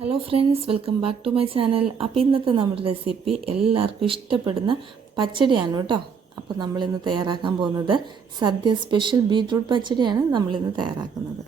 Hello friends welcome back to my channel അപ്പോൾ ഇന്നത്തെ നമ്മുടെ റെസിപ്പി എല്ലാവർക്കും ഇഷ്ടപ്പെടുന്ന പച്ചടിയാണ് കേട്ടോ. അപ്പോൾ നമ്മളിന്ന് തയ്യാറാക്കാൻ പോകുന്നത് സദ്യ സ്പെഷ്യൽ ബീട്രൂട്ട് പച്ചടിയാണ് നമ്മളിന്ന് തയ്യാറാക്കുന്നത്.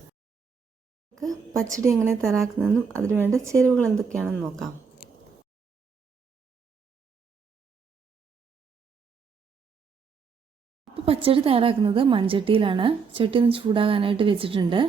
നമുക്ക് പച്ചടി എങ്ങനെ തയ്യാറാക്കുന്നതെന്നും അതിനുവേണ്ട ചേരുവകൾ എന്തൊക്കെയാണെന്ന് നോക്കാം. അപ്പോൾ പച്ചടി തയ്യാറാക്കുന്നത് മൺചട്ടിയിലാണ്. ചട്ടി ഒന്ന് ചൂടാകാനായിട്ട് വെച്ചിട്ടുണ്ട്.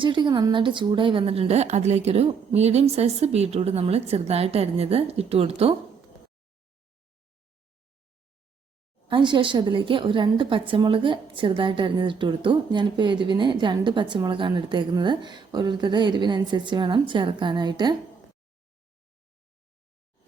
മൺചട്ടിക്ക് നന്നായിട്ട് ചൂടായി വന്നിട്ടുണ്ട്. അതിലേക്കൊരു മീഡിയം സൈസ് ബീട്രൂട്ട് നമ്മൾ ചെറുതായിട്ട് അരിഞ്ഞത് ഇട്ട് കൊടുത്തു. അതിനുശേഷം അതിലേക്ക് ഒരു രണ്ട് പച്ചമുളക് ചെറുതായിട്ട് അരിഞ്ഞത് ഇട്ട് കൊടുത്തു. ഞാനിപ്പോൾ എരിവിന് രണ്ട് പച്ചമുളകാണ് എടുത്തേക്കുന്നത്. ഓരോരുത്തരുടെ എരിവിനനുസരിച്ച് വേണം ചേർക്കാനായിട്ട്.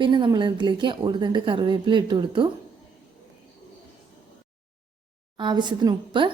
പിന്നെ നമ്മൾ ഇതിലേക്ക് ഒരു തണ്ട് കറിവേപ്പില ഇട്ട് കൊടുത്തു. ആവശ്യത്തിന് ഉപ്പ്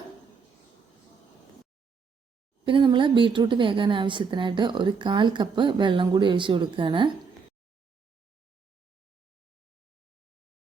പിന്നെ നമ്മൾ ബീട്രൂട്ട് വേകാൻ ആവശ്യത്തിനായിട്ട് ഒരു കാൽ കപ്പ് വെള്ളം കൂടി ഒഴിച്ചു കൊടുക്കുകയാണ്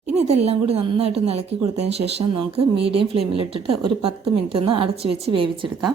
ഇനി ഇതെല്ലാം കൂടി നന്നായിട്ട് ഇളക്കി കൊടുത്തതിന് ശേഷം നമുക്ക് മീഡിയം ഫ്ലെയിമിലിട്ടിട്ട് ഒരു പത്ത് മിനിറ്റ് ഒന്ന് അടച്ചു വെച്ച് വേവിച്ചെടുക്കാം.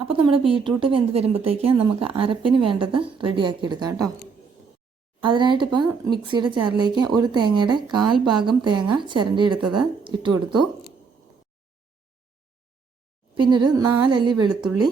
അപ്പോൾ നമ്മുടെ ബീട്രൂട്ട് വെന്ത് വരുമ്പോഴത്തേക്ക് നമുക്ക് അരപ്പിന് വേണ്ടത് റെഡിയാക്കി എടുക്കാം കേട്ടോ. അതിനായിട്ട് ഇപ്പോൾ മിക്സിയുടെ ചാറിലേക്ക് ഒരു തേങ്ങയുടെ കാൽ ഭാഗം തേങ്ങ ചിരണ്ടി എടുത്തത് ഇട്ട് കൊടുത്തു. പിന്നൊരു നാലല്ലി വെളുത്തുള്ളി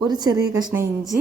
ഒരു ചെറിയ കഷ്ണം ഇഞ്ചി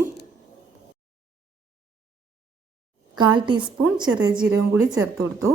കാൽ ടീസ്പൂൺ ചെറിയ ജീരകം കൂടി ചേർത്ത് കൊടുത്തു.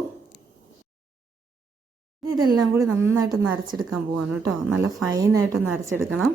ഇതെല്ലാം കൂടി നന്നായിട്ടൊന്ന് അരച്ചെടുക്കാൻ പോവാണ് കേട്ടോ. നല്ല ഫൈനായിട്ടൊന്ന് അരച്ചെടുക്കണം.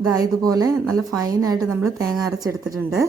ഇതാ ഇതുപോലെ നല്ല ഫൈനായിട്ട് നമ്മൾ തേങ്ങ അരച്ചെടുത്തിട്ടുണ്ട്.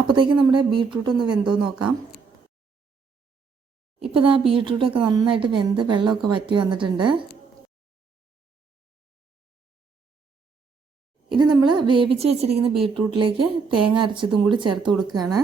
അപ്പോഴത്തേക്ക് നമ്മുടെ ബീട്രൂട്ട് ഒന്ന് വെന്തോ നോക്കാം. ഇപ്പോൾ ഇതാ ബീട്രൂട്ടൊക്കെ നന്നായിട്ട് വെന്ത് വെള്ളമൊക്കെ വറ്റി വന്നിട്ടുണ്ട്. ഇനി നമ്മൾ വേവിച്ച് വെച്ചിരിക്കുന്ന ബീട്രൂട്ടിലേക്ക് തേങ്ങ അരച്ചതും കൂടി ചേർത്ത് കൊടുക്കുകയാണ്.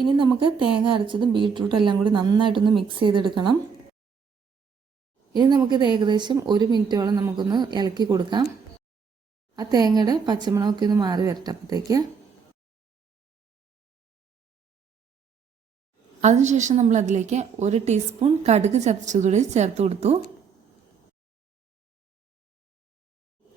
ഇനി നമുക്ക് തേങ്ങ അരച്ചതും ബീട്രൂട്ടും എല്ലാം കൂടി നന്നായിട്ടൊന്ന് മിക്സ് ചെയ്തെടുക്കണം. ഇനി നമുക്കിത് ഏകദേശം ഒരു മിനിറ്റോളം നമുക്കൊന്ന് ഇളക്കി കൊടുക്കാം. ആ തേങ്ങയുടെ പച്ചമുളകൊക്കെ ഒന്ന് മാറി വരട്ടെ അപ്പോഴത്തേക്ക് അതിനുശേഷം നമ്മൾ അതിലേക്ക് ഒരു ടീസ്പൂൺ കടുക് ചതച്ചതുകൂടി ചേർത്ത് കൊടുത്തു.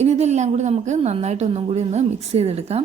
ഇനി ഇതെല്ലാം കൂടി നമുക്ക് നന്നായിട്ട് ഒന്നും കൂടി ഒന്ന് മിക്സ് ചെയ്തെടുക്കാം.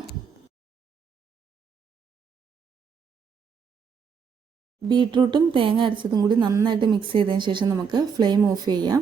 ബീട്രൂട്ടും തേങ്ങ അരച്ചതും കൂടി നന്നായിട്ട് മിക്സ് ചെയ്തതിന് ശേഷം നമുക്ക് ഫ്ലെയിം ഓഫ് ചെയ്യാം.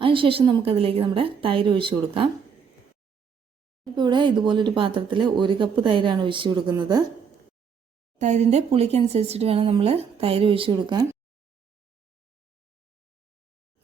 അതിനുശേഷം നമുക്കതിലേക്ക് നമ്മുടെ തൈര് ഒഴിച്ചു കൊടുക്കാം. ഇപ്പോൾ ഇവിടെ ഇതുപോലൊരു പാത്രത്തിൽ ഒരു കപ്പ് തൈരാണ് ഒഴിച്ചു കൊടുക്കുന്നത്. തൈരിന്റെ പുളിക്കനുസരിച്ചിട്ട് വേണം നമ്മൾ തൈര് ഒഴിച്ചു കൊടുക്കാൻ.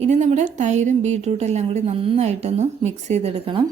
ഇനി നമ്മുടെ തൈരും ബീട്രൂട്ടും എല്ലാം കൂടി നന്നായിട്ടൊന്ന് മിക്സ് ചെയ്തെടുക്കണം.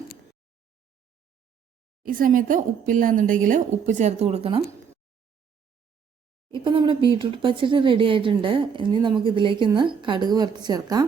ഈ സമയത്ത് ഉപ്പില്ല എന്നുണ്ടെങ്കിൽ ഉപ്പ് ചേർത്ത് കൊടുക്കണം. ഇപ്പം നമ്മുടെ ബീട്രൂട്ട് പച്ചടി റെഡി ആയിട്ടുണ്ട്. ഇനി നമുക്ക് ഇതിലേക്കൊന്ന് കടുക് വറുത്ത് ചേർക്കാം.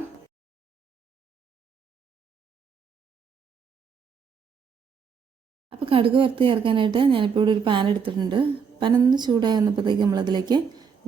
അപ്പോൾ കടുക് വറുത്ത് ചേർക്കാനായിട്ട് ഞാനിപ്പോൾ ഇവിടെ ഒരു പാൻ എടുത്തിട്ടുണ്ട്. പാൻ ഒന്ന് ചൂടായി വന്നപ്പോഴത്തേക്ക് നമ്മളതിലേക്ക്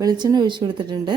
വെളിച്ചെണ്ണ ഒഴിച്ചു കൊടുത്തിട്ടുണ്ട്.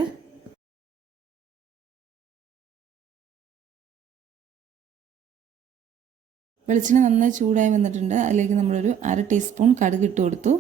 വെളിച്ചെണ്ണ നന്നായി ചൂടായി വന്നിട്ടുണ്ട്. അതിലേക്ക് നമ്മളൊരു അര ടീസ്പൂൺ കടുക് ഇട്ട് കൊടുത്തു.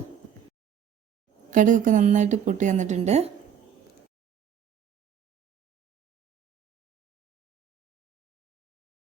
കടുകൊക്കെ നന്നായിട്ട് പൊട്ടി വന്നിട്ടുണ്ട്.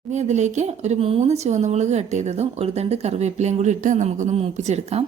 ഇനി അതിലേക്ക് ഒരു മൂന്ന് ചുവന്നമുളക് കട്ട് ചെയ്തതും ഒരു തണ്ട് കറിവേപ്പിലയും കൂടി ഇട്ട് നമുക്കൊന്ന് മൂപ്പിച്ചെടുക്കാം.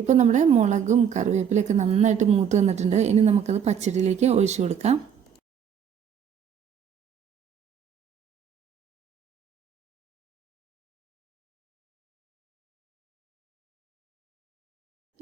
ഇപ്പം നമ്മുടെ മുളകും കറിവേപ്പിലയൊക്കെ നന്നായിട്ട് മൂത്ത് വന്നിട്ടുണ്ട്. ഇനി നമുക്കത് പച്ചടിയിലേക്ക് ഒഴിച്ചു കൊടുക്കാം.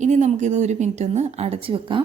ഇനി നമുക്കിത് ഒരു മിനിറ്റ് ഒന്ന് അടച്ചു വെക്കാം.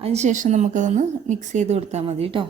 അതിനുശേഷം നമുക്കതൊന്ന് മിക്സ് ചെയ്ത് കൊടുത്താൽ മതി കേട്ടോ.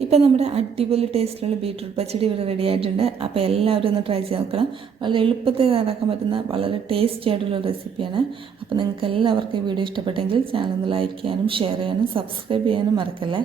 ഇപ്പം നമ്മുടെ അടിപൊളി ടേസ്റ്റിലുള്ള ബീട്രൂട്ട് പച്ചടി ഇവിടെ റെഡി ആയിട്ടുണ്ട്. അപ്പോൾ എല്ലാവരും ഒന്ന് ട്രൈ ചെയ്ത് നോക്കണം. വളരെ എളുപ്പത്തിൽ തയ്യാറാക്കാൻ പറ്റുന്ന വളരെ ടേസ്റ്റി ആയിട്ടുള്ള റെസിപ്പിയാണ് അപ്പോൾ നിങ്ങൾക്ക് എല്ലാവർക്കും വീഡിയോ ഇഷ്ടപ്പെട്ടെങ്കിൽ ചാനൽ ഒന്ന് ലൈക്ക് ചെയ്യാനും ഷെയർ ചെയ്യാനും സബ്സ്ക്രൈബ് ചെയ്യാനും മറക്കല്ലേ?